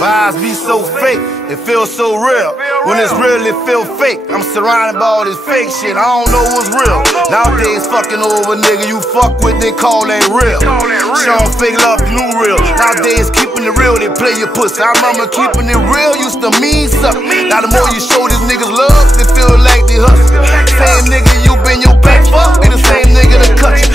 Vibes be so fake, it feels so real. When it's real, it feel fake. I'm surrounded by all this fake shit, I don't know what's real. Nowadays, fucking over nigga you fuck with, they call ain't real. Showing fake love, new real. Nowadays, keeping it real, they play your pussy. I remember keeping it real used to mean something. Now the more you show these niggas love, they feel like they hustle. Same nigga you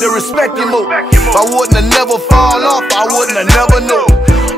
they respect you more. If I wouldn't have never fall off, I wouldn't have never known.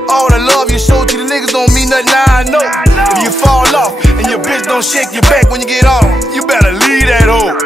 All the love you showed to the niggas don't mean nothing, I know. If you fall off and your bitch don't shake your back when you get on, you better leave that hoe.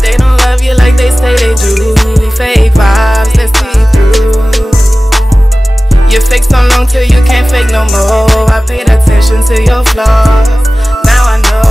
They don't love you like they say they do. Fake vibes that see through. You fake so long till you can't fake no more. I paid attention to your flaws. Now I know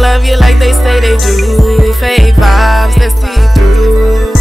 don't love you like they say they do. Fake vibes that see through.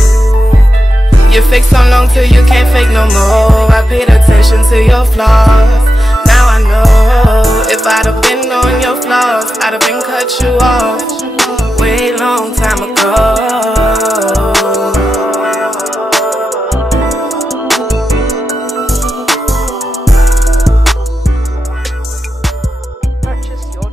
You fake so long till you can't fake no more. I paid attention to your flaws. Now I know if I'd have been on your flaws, I'd have been cut you off. Way long time ago.